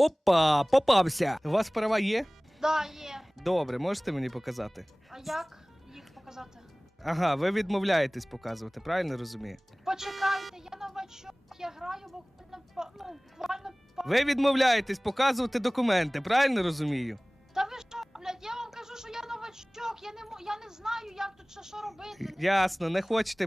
Опа, попався. У вас права є? Да, є. Добре, можете мені показати? А як їх показати? Ага, ви відмовляєтесь показувати, правильно розумію? Почекайте, я новачок, я граю буквально па- ну, буквально па- Ви відмовляєтесь показувати документи, правильно розумію? Та ви що, блядь, я вам кажу, що я новачок, я не мо- я не знаю, як тут ще що робити. Ясно, не хочете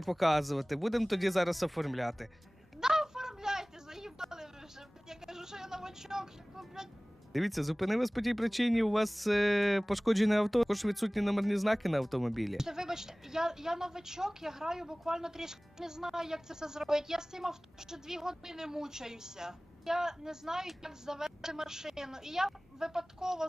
показувати. Будемо тоді зараз оформляти. Да, оформляйте, заїбали ви вже. блядь, Я кажу, що я новачок, блядь, Дивіться, зупинились по тій причині. У вас е, пошкоджене авто, також відсутні номерні знаки на автомобілі. Та вибачте, я, я новачок, я граю буквально трішки не знаю, як це все зробити. Я з цим авто вже дві години мучаюся. Я не знаю, як завести машину. І я випадково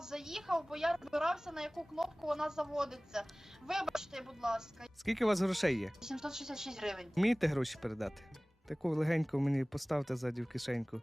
заїхав, бо я розбирався, на яку кнопку вона заводиться. Вибачте, будь ласка, Скільки у вас грошей є? 766 гривень. Вмієте гроші передати? Таку легенько мені поставте ззаді в кишеньку.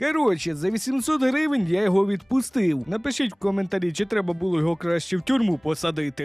Коротше, за 800 гривень я його відпустив. Напишіть в коментарі, чи треба було його краще в тюрму посадити.